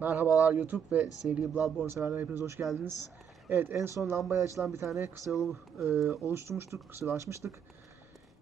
Merhabalar YouTube ve sevgili Bloodborne severler hepiniz hoş geldiniz. Evet en son lambaya açılan bir tane kısa yolu e, oluşturmuştuk, kısa açmıştık.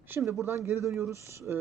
Şimdi buradan geri dönüyoruz. E,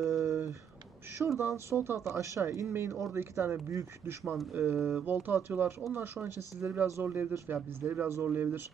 şuradan sol taraftan aşağıya inmeyin. Orada iki tane büyük düşman e, volta atıyorlar. Onlar şu an için sizleri biraz zorlayabilir veya bizleri biraz zorlayabilir.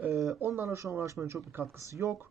E, onlarla şu an uğraşmanın çok bir katkısı yok.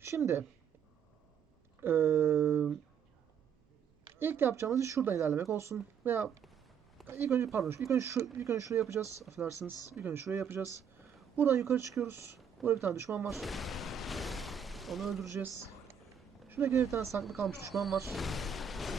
Şimdi e, ilk yapacağımız iş şuradan ilerlemek olsun. Veya İlk önce pardon, ilk önce şu ilk önce şuraya yapacağız. Affedersiniz. İlk önce şuraya yapacağız. Buradan yukarı çıkıyoruz. Burada bir tane düşman var. Onu öldüreceğiz. Şurada bir tane saklı kalmış düşman var.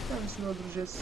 Kendisini öldüreceğiz.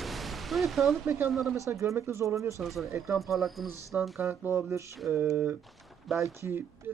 Böyle karanlık mekanlarda mesela görmekte zorlanıyorsanız hani ekran parlaklığınızdan kaynaklı olabilir. Ee, belki e,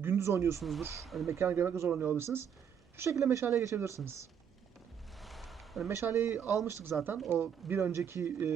gündüz oynuyorsunuzdur. Hani mekanı görmekte zorlanıyor olabilirsiniz. Şu şekilde meşaleye geçebilirsiniz. Yani meşaleyi almıştık zaten. O bir önceki e,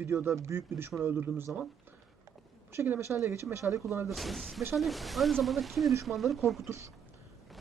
videoda büyük bir düşmanı öldürdüğümüz zaman. Bu şekilde meşaleye geçip meşaleyi kullanabilirsiniz. Meşale aynı zamanda kimi düşmanları korkutur.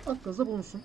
Aklınızda bulunsun.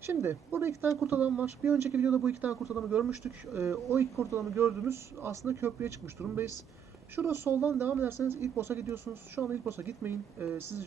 Şimdi burada iki tane kurt adam var. Bir önceki videoda bu iki tane kurt adamı görmüştük. E, o iki kurt adamı gördüğümüz aslında köprüye çıkmış durumdayız. Şurada soldan devam ederseniz ilk boss'a gidiyorsunuz. Şu an ilk boss'a gitmeyin. E, siz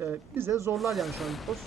e, bize zorlar yani şu an ilk boss.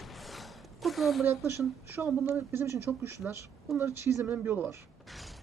Kurt adamlara yaklaşın. Şu an bunlar bizim için çok güçlüler. Bunları çiğzemenin bir yolu var.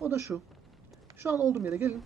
O da şu. Şu an olduğum yere gelin.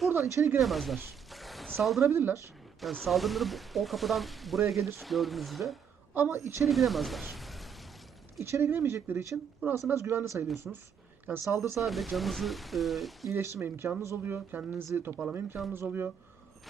Buradan içeri giremezler. Saldırabilirler. Yani saldırıları o kapıdan buraya gelir gördüğünüz gibi. Ama içeri giremezler. İçeri giremeyecekleri için burası biraz güvenli sayılıyorsunuz. Yani saldırsalar bile canınızı e, iyileştirme imkanınız oluyor. Kendinizi toparlama imkanınız oluyor.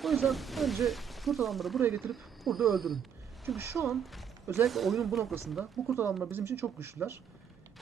O yüzden önce kurt adamları buraya getirip burada öldürün. Çünkü şu an özellikle oyunun bu noktasında bu kurt adamlar bizim için çok güçlüler.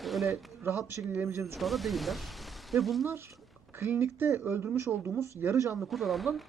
Öyle rahat bir şekilde yenebileceğimiz düşmanlar değiller. Ve bunlar klinikte öldürmüş olduğumuz yarı canlı kurt adamdan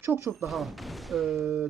çok çok daha e,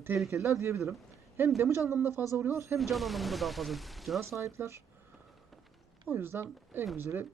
tehlikeliler diyebilirim. Hem damage anlamında fazla vuruyorlar hem can anlamında daha fazla cana sahipler. O yüzden en güzeli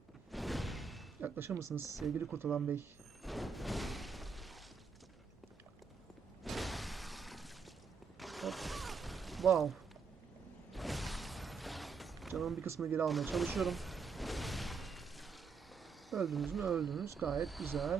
yaklaşır mısınız sevgili kurt adam bey? Hop. Wow. Canımın bir kısmını geri almaya çalışıyorum. Öldünüz mü? Öldünüz. Gayet güzel.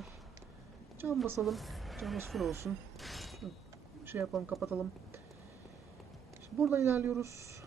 Can basalım. Canımız full olsun. Şey yapalım, kapatalım. Şimdi buradan ilerliyoruz.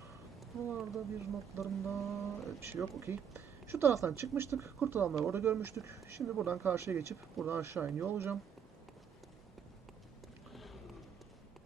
Buralarda bir notlarımda bir şey yok. Okey. Şu taraftan çıkmıştık. Kurt adamları orada görmüştük. Şimdi buradan karşıya geçip buradan aşağı iniyor olacağım.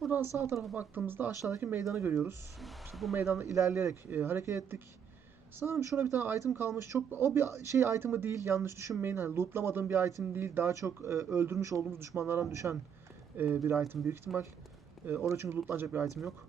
Buradan sağ tarafa baktığımızda aşağıdaki meydanı görüyoruz. Bu meydanda ilerleyerek e, hareket ettik. Sanırım şurada bir tane item kalmış. Çok o bir şey itemı değil. Yanlış düşünmeyin. Hani lootlamadığım bir item değil. Daha çok e, öldürmüş olduğumuz düşmanlardan düşen e, bir item büyük ihtimal. E, orada çünkü lootlanacak bir item yok.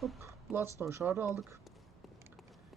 Hop, Bloodstone Shard'ı aldık.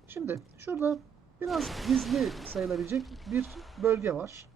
Şimdi şurada biraz gizli sayılabilecek bir bölge var.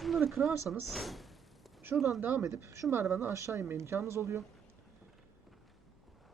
Şunları kırarsanız Şuradan devam edip şu merdivenden aşağı inme imkanınız oluyor.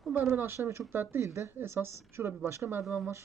Bu merdiven aşağı inme çok dert değil de esas şurada bir başka merdiven var.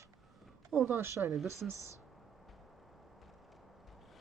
Oradan aşağı inebilirsiniz.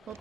Hop.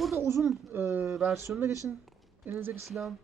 Burada uzun e, versiyonuna geçin. Elinizdeki silahın.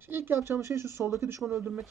Şimdi ilk yapacağımız şey şu soldaki düşmanı öldürmek.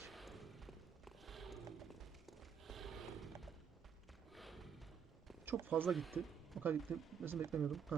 Çok fazla gitti. O kadar gitmesini beklemiyordum. Heh.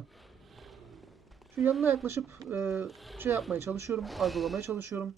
Şu yanına yaklaşıp e, şey yapmaya çalışıyorum, algılamaya çalışıyorum.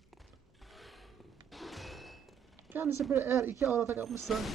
Kendisi böyle eğer iki ağır atak yapmışsa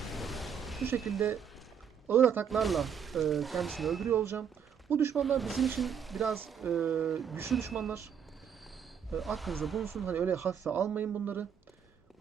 bu şekilde ağır ataklarla e, kendisini öldürüyor olacağım. Bu düşmanlar bizim için biraz e, güçlü düşmanlar. E, aklınızda bulunsun. Hani öyle hafife almayın bunları.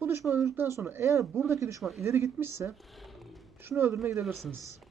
Bu düşman öldürdükten sonra eğer buradaki düşman ileri gitmişse şunu öldürmeye gidebilirsiniz.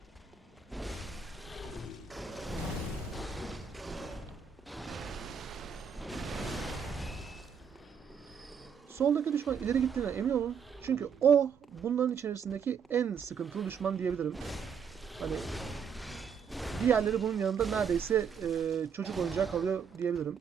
Soldaki düşman ileri gittiğine emin olun. Çünkü o bunların içerisindeki en sıkıntılı düşman diyebilirim. Hani diğerleri bunun yanında neredeyse e, çocuk oyuncağı kalıyor diyebilirim.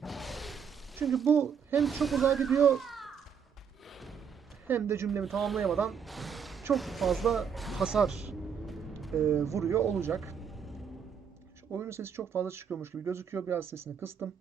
Çünkü bu hem çok uzağa gidiyor hem de cümlemi tamamlayamadan çok fazla hasar e, vuruyor olacak. Şu oyunun sesi çok fazla çıkıyormuş gibi gözüküyor. Biraz sesini kıstım.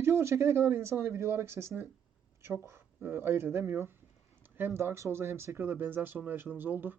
Videoları çekene kadar insan hani videolardaki sesini çok e, ayırt edemiyor. Hem Dark Souls'da hem Sekiro'da benzer sorunlar yaşadığımız oldu.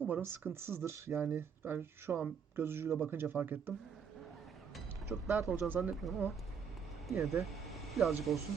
Umarım sıkıntısızdır. Yani ben şu an göz ucuyla bakınca fark ettim. Çok dert olacağını zannetmiyorum ama yine de birazcık olsun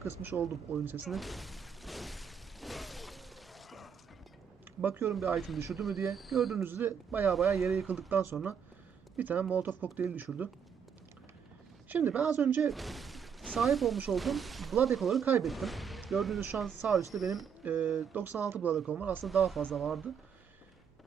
kısmış oldum oyun sesini. Bakıyorum bir item düşürdü mü diye. Gördüğünüz üzere baya baya yere yıkıldıktan sonra bir tane molotov kokteyli düşürdü. Şimdi ben az önce sahip olmuş olduğum Blood Echo'ları kaybettim. Gördüğünüz şu an sağ üstte benim e, 96 Blood Echo'm var. Aslında daha fazla vardı.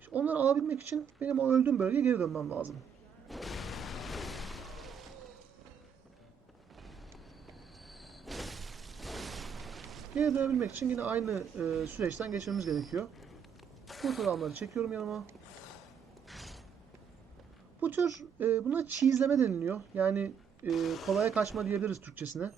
İşte onları alabilmek için benim o öldüğüm bölgeye geri dönmem lazım. Geri dönebilmek için yine aynı e, süreçten geçmemiz gerekiyor. Kurt adamları çekiyorum yanıma. Bu tür e, buna çizleme deniliyor. Yani e, kolaya kaçma diyebiliriz Türkçesine.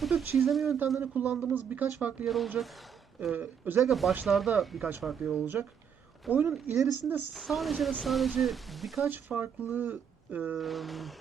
Bu tür çizleme yöntemlerini kullandığımız birkaç farklı yer olacak. E, özellikle başlarda birkaç farklı yer olacak. Oyunun ilerisinde sadece ve sadece birkaç farklı e,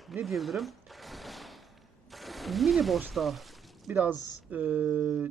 ne diyebilirim? Mini boss'ta biraz e,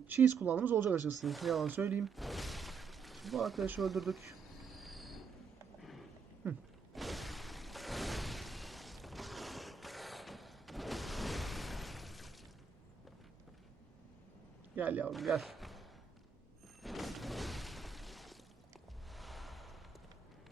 cheese kullandığımız olacak açıkçası. Yalan söyleyeyim. Bu arkadaşı öldürdük. Gel yavrum gel.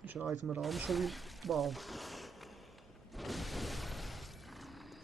Şu itemleri almış olayım. Wow.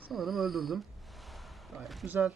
Sanırım öldürdüm. Gayet güzel.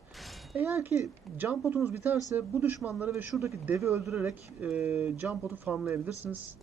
Eğer ki can potunuz biterse bu düşmanları ve şuradaki devi öldürerek e, can potu farmlayabilirsiniz.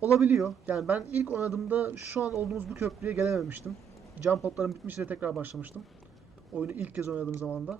Olabiliyor. Yani ben ilk oynadığımda şu an olduğumuz bu köprüye gelememiştim. Can potlarım bitmiş ve tekrar başlamıştım. Oyunu ilk kez oynadığım zaman da.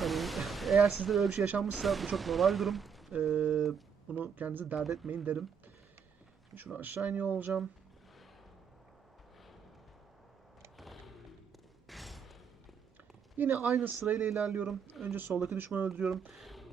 Hani eğer sizde de öyle bir şey yaşanmışsa bu çok normal bir durum. Ee, bunu kendinize dert etmeyin derim. Şunu aşağı iniyor olacağım. Yine aynı sırayla ilerliyorum. Önce soldaki düşmanı öldürüyorum.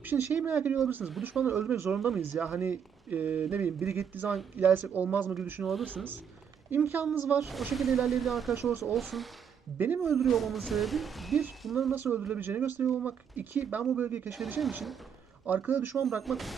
Şimdi şeyi merak ediyor olabilirsiniz. Bu düşmanları öldürmek zorunda mıyız ya? Hani e, ne bileyim biri gittiği zaman ilerlesek olmaz mı gibi düşünüyor olabilirsiniz. İmkanınız var. O şekilde ilerleyebilen arkadaş olursa olsun. Benim öldürüyor olmamın sebebi bir, bunların nasıl öldürülebileceğini gösteriyor olmak. İki, ben bu bölgeyi keşfedeceğim için arkada düşman bırakmak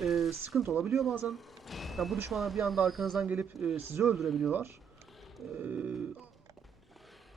e, sıkıntı olabiliyor bazen. Yani bu düşmanlar bir anda arkanızdan gelip e, sizi öldürebiliyorlar. E,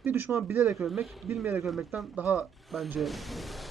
bir düşman bilerek ölmek, bilmeyerek ölmekten daha bence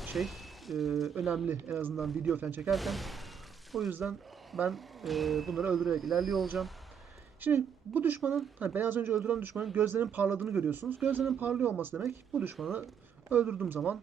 şey e, önemli en azından video falan çekerken. O yüzden ben e, bunları öldürerek ilerliyor olacağım. Şimdi bu düşmanın, hani ben az önce öldüren düşmanın gözlerinin parladığını görüyorsunuz. Gözlerinin parlıyor olması demek bu düşmanı öldürdüğüm zaman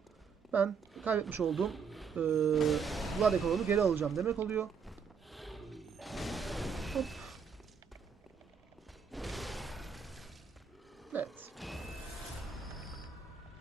ben kaybetmiş olduğum e, Vlad Ekolonu geri alacağım demek oluyor. Hop. Evet.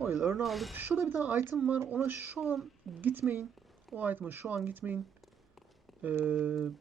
Oil örneği aldık. Şurada bir tane item var. Ona şu an gitmeyin. O item'a şu an gitmeyin. Ee,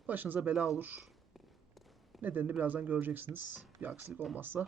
başınıza bela olur. Nedenini birazdan göreceksiniz. Bir aksilik olmazsa.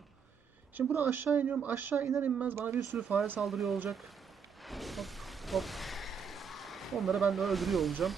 Şimdi buradan aşağı iniyorum. Aşağı iner inmez bana bir sürü fare saldırıyor olacak. Hop hop. Onları ben de öldürüyor olacağım.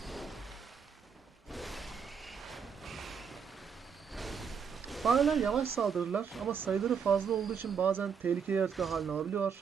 Fareler yavaş saldırırlar ama sayıları fazla olduğu için bazen tehlikeli yaratıcı haline alabiliyor.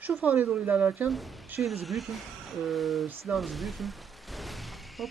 Şu fareye doğru ilerlerken şeyinizi büyütün, e, silahınızı büyütün. Hop.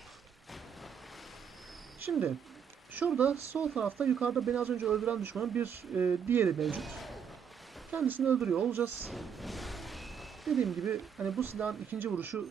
Şimdi şurada sol tarafta yukarıda beni az önce öldüren düşmanın bir e, diğeri mevcut. Kendisini öldürüyor olacağız. Dediğim gibi hani bu silahın ikinci vuruşu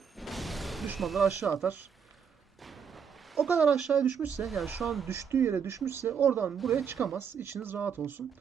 düşmanları aşağı atar. O kadar aşağıya düşmüşse yani şu an düştüğü yere düşmüşse oradan buraya çıkamaz. İçiniz rahat olsun.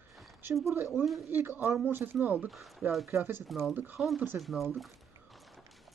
Şimdi burada oyunun ilk armor setini aldık. Yani kıyafet setini aldık. Hunter setini aldık.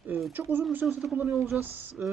Ee, çok uzun bir süre seti kullanıyor olacağız. Ee,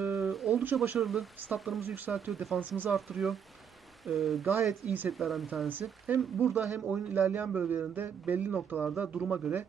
oldukça başarılı. Statlarımızı yükseltiyor. Defansımızı arttırıyor. Ee, gayet iyi setlerden bir tanesi. Hem burada hem oyunun ilerleyen bölgelerinde belli noktalarda duruma göre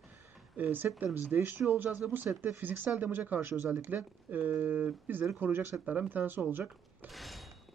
e, setlerimizi değiştiriyor olacağız. Ve bu sette fiziksel damage'a karşı özellikle e, bizleri koruyacak setlerden bir tanesi olacak.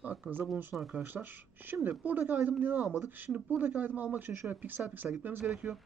Aklınızda bulunsun arkadaşlar. Şimdi buradaki item'ı neden almadık? Şimdi buradaki item'ı almak için şöyle piksel piksel gitmemiz gerekiyor.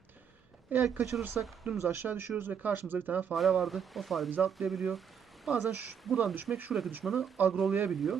Eğer kaçırırsak dümdüz aşağı düşüyoruz ve karşımızda bir tane fare vardı. O fare bizi atlayabiliyor. Bazen şu, buradan düşmek şuradaki düşmanı agrolayabiliyor.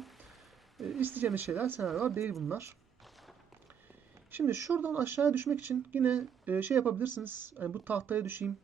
E, isteyeceğimiz şeyler senaryolar değil bunlar. Şimdi şuradan aşağıya düşmek için yine e, şey yapabilirsiniz. Yani bu tahtaya düşeyim.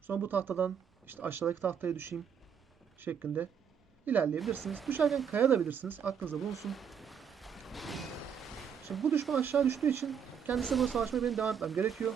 Sonra bu tahtadan işte aşağıdaki tahtaya düşeyim şeklinde ilerleyebilirsiniz. Düşerken kayabilirsiniz. Aklınızda bulunsun. Şimdi bu düşman aşağı düştüğü için kendisiyle bu savaşmaya benim devam etmem gerekiyor.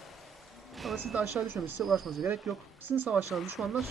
Ama siz de aşağı düşmemişse uğraşmanıza gerek yok. Sizin savaşacağınız düşmanlar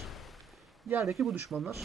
yerdeki bu düşmanlar.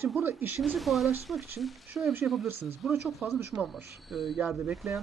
Şimdi burada işinizi kolaylaştırmak için şöyle bir şey yapabilirsiniz. Burada çok fazla düşman var e, yerde bekleyen.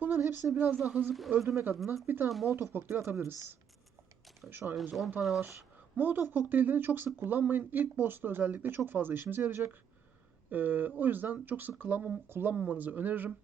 Bunların hepsini biraz daha hızlı öldürmek adına bir tane Molotov kokteyli atabiliriz. Yani Şu an elimizde 10 tane var. Molotov kokteyllerini çok sık kullanmayın. İlk boss'ta özellikle çok fazla işimize yarayacak. E, o yüzden çok sık kullanmam kullanmamanızı öneririm.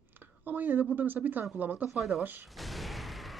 Ama yine de burada mesela bir tane kullanmakta fayda var.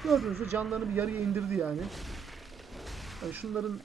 Gördüğünüz gibi canlarını bir yarıya indirdi yani. yani şunların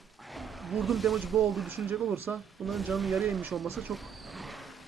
vurdum damage bu olduğu düşünecek olursa bunların canının yarıya inmiş olması çok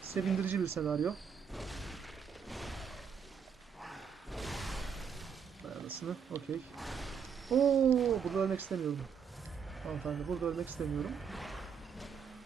sevindirici bir senaryo. Dayanısını. Okey. Oo, burada ölmek istemiyorum. Hanımefendi burada ölmek istemiyorum.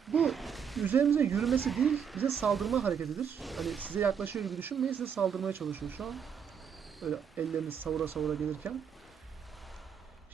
Bu üzerimize yürümesi değil, bize saldırma hareketidir. Hani size yaklaşıyor gibi düşünmeyin, size saldırmaya çalışıyor şu an. Öyle ellerini savura savura gelirken.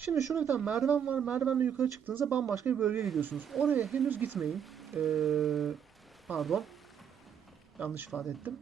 Şimdi şurada bir tane merdiven var. Merdivenle yukarı çıktığınızda bambaşka bir bölgeye gidiyorsunuz. Oraya henüz gitmeyin. Ee, pardon. Yanlış ifade ettim.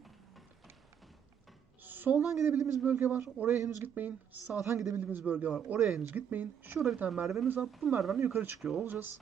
Soldan gidebildiğimiz bölge var. Oraya henüz gitmeyin. Sağdan gidebildiğimiz bölge var. Oraya henüz gitmeyin. Şurada bir tane merdivenimiz var. Bu merdivenle yukarı çıkıyor olacağız.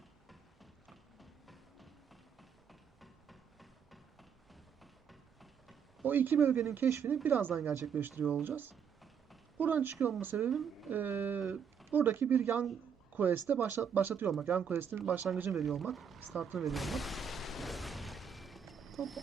O iki bölgenin keşfini birazdan gerçekleştiriyor olacağız. Buradan çıkıyor olma sebebim eee, buradaki bir yan quest'e başlat, başlatıyor olmak. Yan quest'in başlangıcını veriyor olmak. Startını veriyor olmak.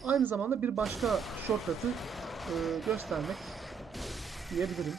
Aynı zamanda bir başka shortcut'ı eee, göstermek diyebilirim.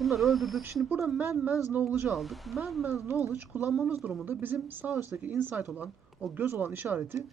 Bunları öldürdük. Şimdi burada Man Man's Knowledge'ı aldık. Man Man's Knowledge kullanmamız durumunda bizim sağ üstteki insight olan, o göz olan işareti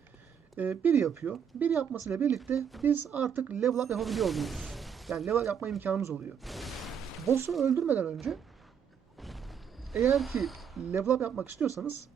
e, bir yapıyor. Bir yapmasıyla birlikte biz artık level up yapabiliyor oluyoruz. Yani level yapma imkanımız oluyor. Boss'u öldürmeden önce eğer ki level up yapmak istiyorsanız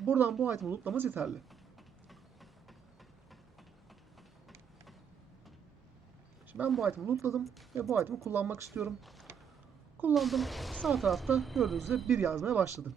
buradan bu item'i lootlamanız yeterli. Şimdi ben bu item'i lootladım ve bu item'i kullanmak istiyorum. Kullandım. Sağ tarafta gördüğünüz üzere bir yazmaya başladı.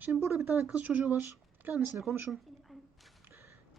Şimdi burada bir tane kız çocuğu var. Kendisiyle konuşun.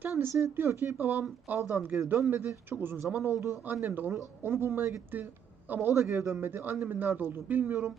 Kendisi diyor ki babam avdan geri dönmedi. Çok uzun zaman oldu. Annem de onu onu bulmaya gitti. Ama o da geri dönmedi. Annemin nerede olduğunu bilmiyorum.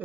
Ee,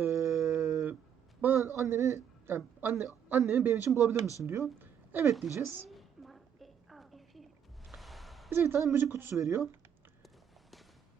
bana annemi yani anne annemi benim için bulabilir misin diyor. Evet diyeceğiz. Bize bir tane müzik kutusu veriyor.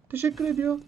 Teşekkür ediyor.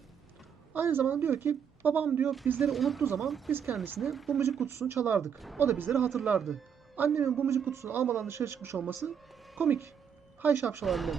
Aynı zamanda diyor ki babam diyor bizleri unuttuğu zaman biz kendisine bu müzik kutusunu çalardık. O da bizleri hatırlardı. Annemin bu müzik kutusunu almadan dışarı çıkmış olması komik. Hay şapşal annem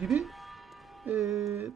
gibi eee,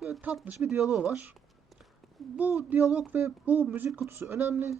böyle tatlış bir diyaloğu var. Bu diyalog ve bu müzik kutusu önemli.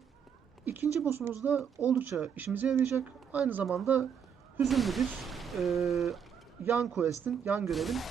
İkinci boss'umuz da oldukça işimize yarayacak. Aynı zamanda hüzünlü bir eee yan quest'in, yan görevin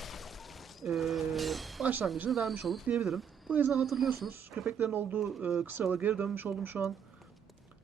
eee, başlangıcını vermiş olduk diyebilirim. Bu yüzden hatırlıyorsunuz. Köpeklerin olduğu eee, kısa yola geri dönmüş oldum şu an.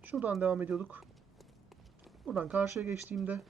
Şuradan devam ediyorduk. Buradan karşıya geçtiğimde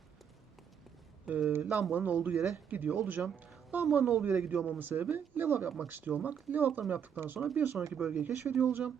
eee, lambanın olduğu yere gidiyor olacağım. Lambanın olduğu yere gidiyor olmamın sebebi level up yapmak istiyor olmak. Level up'larımı yaptıktan sonra bir sonraki bölgeyi keşfediyor olacağım.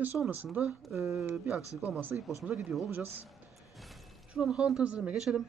Ve sonrasında eee, bir aksilik olmazsa ilk boss'umuza gidiyor olacağız. Şuradan Hunter's Dream'e geçelim.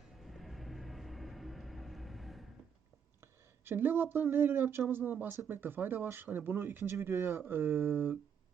Şimdi level up'ları neye göre yapacağımızdan bahsetmekte fayda var. Hani bunu ikinci videoya e,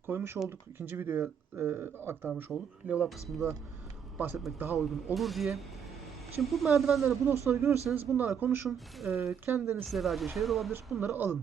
koymuş olduk. ikinci videoya e, aktarmış olduk. Level up kısmında bahsetmek daha uygun olur diye. Şimdi bu merdivenleri, bu dostları görürseniz bunlarla konuşun. E, kendilerinin size verdiği şeyler olabilir. Bunları alın.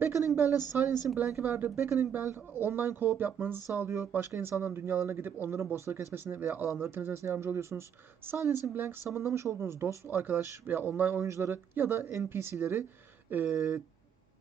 Beckoning Bell ile Silencing Blank'i verdi. Beckoning Bell online co-op yapmanızı sağlıyor. Başka insanların dünyalarına gidip onların bossları kesmesini veya alanları temizlemesine yardımcı oluyorsunuz. Silencing Blank summonlamış olduğunuz dost, arkadaş veya online oyuncuları ya da NPC'leri e,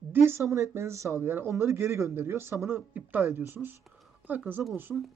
desummon etmenizi sağlıyor. Yani onları geri gönderiyor. Summon'ı iptal ediyorsunuz. Aklınızda bulunsun.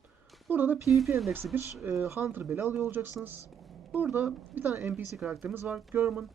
Burada da PvP endeksi bir e, Hunter Bell'i alıyor olacaksınız. Burada bir tane NPC karakterimiz var. German.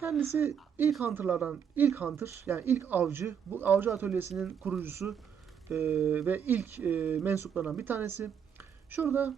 Kendisi ilk Hunter'lardan, ilk Hunter yani ilk avcı. Bu avcı atölyesinin kurucusu e, ve ilk e, mensuplarından bir tanesi. Şurada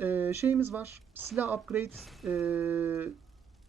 e, şeyimiz var. Silah upgrade e,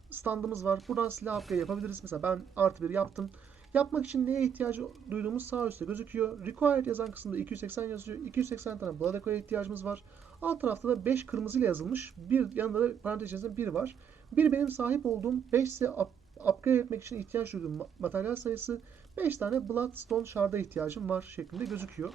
standımız var. Buradan silah upgrade yapabiliriz. Mesela ben artı bir yaptım. Yapmak için neye ihtiyacı duyduğumuz sağ üstte gözüküyor. Required yazan kısımda 280 yazıyor. 280 tane Blood ihtiyacımız var. Alt tarafta da 5 kırmızıyla yazılmış. Bir yanında da parantez içerisinde 1 var. Bir benim sahip olduğum 5 ise up- upgrade etmek için ihtiyaç duyduğum ma- materyal sayısı 5 tane Bloodstone Shard'a ihtiyacım var şeklinde gözüküyor.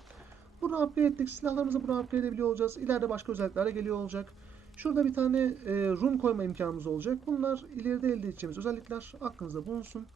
Buradan upgrade ettik. Silahlarımızı buradan upgrade edebiliyor olacağız. İleride başka özellikler de geliyor olacak. Şurada bir tane e, rune koyma imkanımız olacak. Bunlar ileride elde edeceğimiz özellikler aklınızda bulunsun.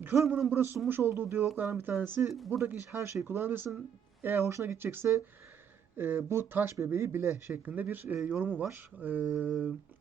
Görmun'un burada sunmuş olduğu diyaloglardan bir tanesi. Buradaki her şeyi kullanabilirsin. Eğer hoşuna gidecekse e, bu taş bebeği bile şeklinde bir e, yorumu var. E,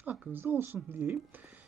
aklınızda olsun diyeyim.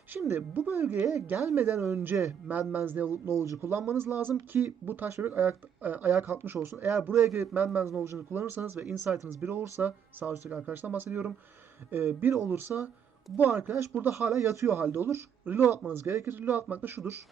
Şimdi bu bölgeye gelmeden önce Madman's Knowledge'ı kullanmanız lazım ki bu taş bebek ayak, e, ayağa kalkmış olsun. Eğer buraya gelip Madman's Knowledge'ını kullanırsanız ve Insight'ınız 1 olursa sağ üstteki arkadaştan bahsediyorum. 1 olursa bu arkadaş burada hala yatıyor halde olur. Reload atmanız gerekir. Reload atmak da şudur.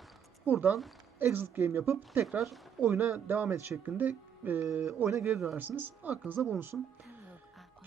Buradan exit game yapıp tekrar oyuna devam et şeklinde e, oyuna geri dönersiniz. Aklınızda bulunsun.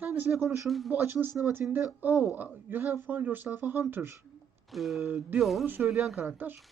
Kendisiyle konuşun. Bu açılış sinematiğinde oh you have found yourself a hunter e, diyaloğunu söyleyen karakter.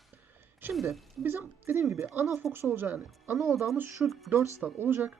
Şimdi bizim dediğim gibi ana fokus olacak yani ana odamız şu 4 stat olacak.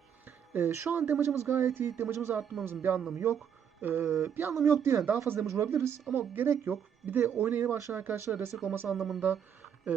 E, şu an damage'ımız gayet iyi. Damage'ımızı arttırmamızın bir anlamı yok. E, bir anlamı yok değil yani daha fazla damage vurabiliriz ama gerek yok. Bir de oyuna yeni başlayan arkadaşlara destek olması anlamında e,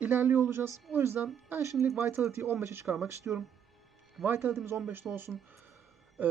ilerliyor olacağız. O yüzden ben şimdilik Vitality'yi 15'e çıkarmak istiyorum. Vitality'miz 15'te olsun. Ee,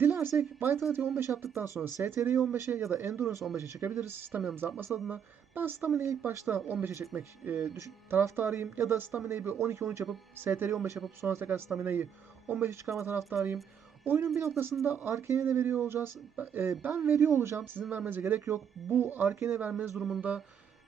dilersek Vitality 15 yaptıktan sonra STR'yi 15'e ya da Endurance 15'e çekebiliriz. Stamina'mız artması adına. Ben Stamina'yı ilk başta 15'e çekmek e, düş- taraftarıyım. Ya da Stamina'yı bir 12-13 yapıp STR'yi 15 yapıp sonra tekrar Stamina'yı 15'e çıkarma taraftarıyım. Oyunun bir noktasında Arkane'e de veriyor olacağız. Ben- e, ben veriyor olacağım. Sizin vermenize gerek yok. Bu Arkane'e vermeniz durumunda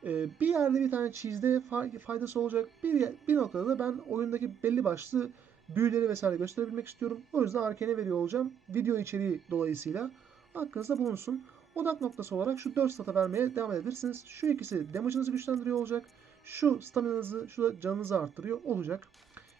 e, bir yerde bir tane fa- faydası olacak. Bir, bir noktada da ben oyundaki belli başlı büyüleri vesaire gösterebilmek istiyorum. O yüzden Arkane'e veriyor olacağım. Video içeriği dolayısıyla aklınızda bulunsun. Odak noktası olarak şu 4 stata vermeye devam edebilirsiniz. Şu ikisi damage'ınızı güçlendiriyor olacak. Şu staminanızı, şu da canınızı arttırıyor olacak.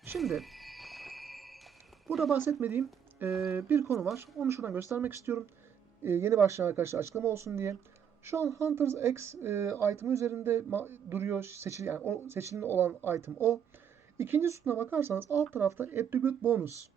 Şimdi burada bahsetmediğim e, bir konu var. Onu şuradan göstermek istiyorum. E, yeni başlayan arkadaşlar açıklama olsun diye. Şu an Hunter's X e, item'ı üzerinde duruyor. Seçili, yani o seçili olan item o. İkinci sütuna bakarsanız alt tarafta Attribute Bonus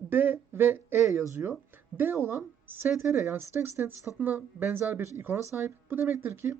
D ve E yazıyor. D olan STR yani Strength Stat- statına benzer bir ikona sahip. Bu demektir ki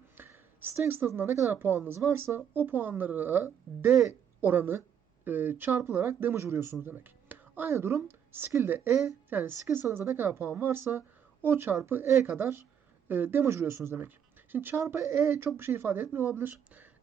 Strength statında ne kadar puanınız varsa o puanlara D oranı e, çarpılarak damage vuruyorsunuz demek. Aynı durum skill'de E yani skill statınızda ne kadar puan varsa o çarpı E kadar e, damage vuruyorsunuz demek. Şimdi çarpı E çok bir şey ifade etmiyor olabilir.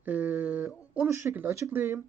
E, onu şu şekilde açıklayayım.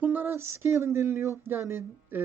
Bunlara scaling deniliyor. Yani e,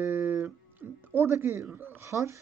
oradaki harf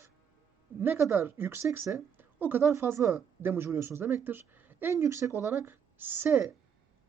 ne kadar yüksekse o kadar fazla damage vuruyorsunuz demektir. En yüksek olarak S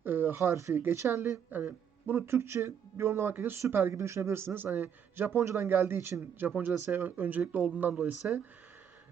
e, harfi geçerli. Yani bunu Türkçe yorumlamak gerekirse süper gibi düşünebilirsiniz. Hani Japoncadan geldiği için Japonca'da S ön- öncelikli olduğundan dolayı S.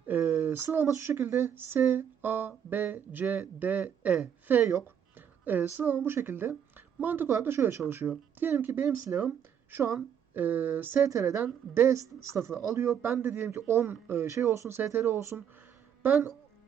E, sıralaması şu şekilde S, A, B, C, D, E. F yok. E, sıralama bu şekilde. Mantık olarak da şöyle çalışıyor. Diyelim ki benim silahım şu an e, STR'den D statı alıyor. Ben de diyelim ki 10 e, şey olsun STR olsun. Ben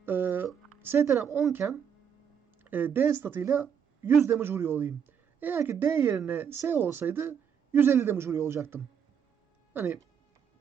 e, STR'm 10 iken e, D statıyla 100 damage vuruyor olayım. Eğer ki D yerine S olsaydı 150 damage vuruyor olacaktım. Hani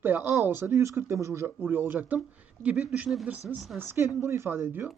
veya A olsaydı 140 damage vuruyor olacaktım gibi düşünebilirsiniz. Hani scaling bunu ifade ediyor.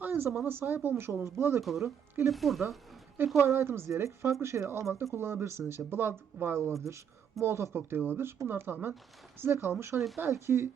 Aynı zamanda sahip olmuş olduğunuz Blood Echo'ları gelip burada Acquire Items diyerek farklı şeyleri almakta kullanabilirsiniz. İşte Blood Vial olabilir, Molotov Cocktail olabilir. Bunlar tamamen size kalmış. Hani belki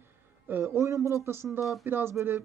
e, oyunun bu noktasında biraz böyle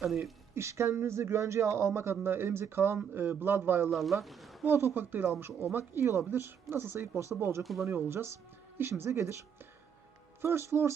hani iş kendinizi güvenceye al- almak adına elimize kalan e, Blood Vial'larla Molotov Cocktail almış olmak iyi olabilir. Nasılsa ilk boss'ta bolca kullanıyor olacağız. İşimize gelir. First Floor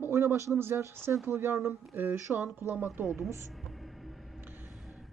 bu oyuna başladığımız yer Central Yarnum. E, şu an kullanmakta olduğumuz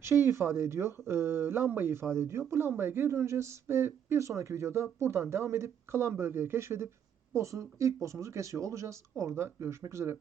şeyi ifade ediyor, e, lambayı ifade ediyor. Bu lambaya geri döneceğiz ve bir sonraki videoda buradan devam edip kalan bölgeyi keşfedip boss'u, ilk boss'umuzu kesiyor olacağız. Orada görüşmek üzere.